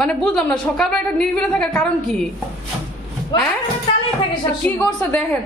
মানে বুঝলাম না সকালবেলা এটা নির্বিলে থাকার কারণ কি? হ্যাঁ? কি করছে দেখেন।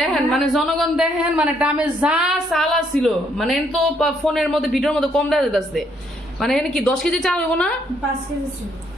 দেখেন মানে জনগণ দেখেন মানে ড্রামে যা চালা ছিল মানে এন তো ফোনের মধ্যে ভিডিওর মধ্যে কম দেওয়া যেতেছে। মানে এখানে কি দশ কেজি চাল না?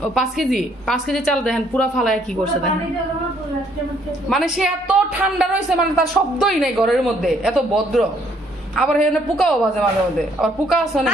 ও পাঁচ কেজি? পাঁচ কেজি চাল দেখেন পুরা ফালায় কি করছে দেখেন। মানে সে এত ঠান্ডা রয়েছে মানে তার শব্দই নেই ঘরের মধ্যে এত ভদ্র। আবার এখানে পোকাও বাজে মাঝে মধ্যে আবার পোকা আছে না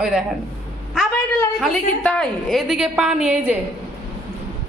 ওই দেখেন। আবার এটা লাগায় খালি কি তাই? এইদিকে পানি এই যে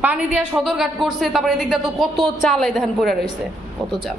পানি দিয়া সদরঘাট করছে তারপর এদিক দিয়ে তো কত চাল এই দেখেন পড়ে রয়েছে কত চাল।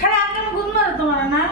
খালি আগে গুণ মারে তোমার না?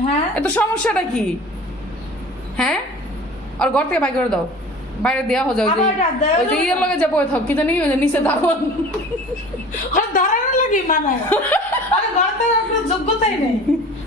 হ্যাঁ? এত সমস্যাটা কি? হ্যাঁ? আর ঘর থেকে করে দাও। বাইরে দেওয়া হয়ে ওই যে ইয়ের থাক কি জানি ওই যে নিচে আরে দাঁড়ানো লাগে মানায় গড়তে আপনার যোগ্যতাই নেই।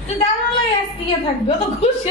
তুই দাঁড়ানো লাগে আজকে থাকবে তো খুশি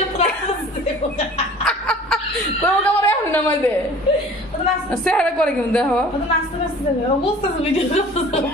তো এখন নামাই দে তো চেহারা করে দেখো? নাচতে নাচতে যাবে ও বুঝতেছে ভিডিও করতেছে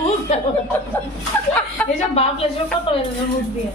এসব ভাবলে এসব কত যাবে মুখ দিয়ে।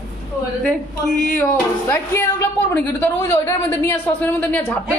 দেখ কি অবস্থা। কি এগুলো পড়ব নাকি? তোর ওই ওইটার মধ্যে নিয়ে সসপেনের মধ্যে নিয়ে ঝাপতে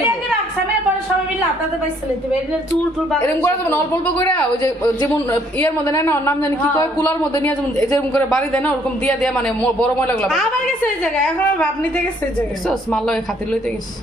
এটা আগে পরে সবাই মিলে আটাতে পাইছিল এটা চুল টুল এরকম করে যেমন অল্প অল্প করে ওই যে যেমন ইয়ের মধ্যে নেয় না ওর নাম জানি কি কয় কুলার মধ্যে নিয়ে যেমন যেরকম করে বাড়ি দেয় না ওরকম দিয়া দিয়া মানে বড় ময়লা গুলা আবার গেছে ওই জায়গায় এখন আমার নিতে গেছে ওই জায়গায়। মাল লগে খাতির লইতে গেছি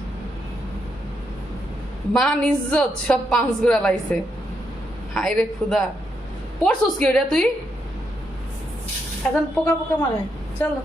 মান ইজ্জত সব পাঁচ গুড়া লাইছে। হাই রে খুদা। পড়ছস কি রে তুই? এখন পোকা পোকা মারে চলো।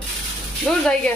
দূর যাই গে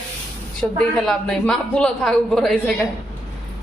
সব দেখে লাভ নাই। মা পুলা থাক উপর এই জায়গায়।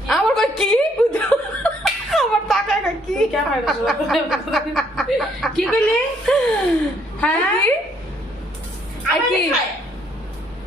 আমার কই কি? আমার টাকা না কি? কি কইলি হ্যাঁ? কি? আর কি?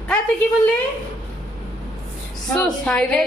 হ্যাঁ তুই কি বললি? সো সাইরে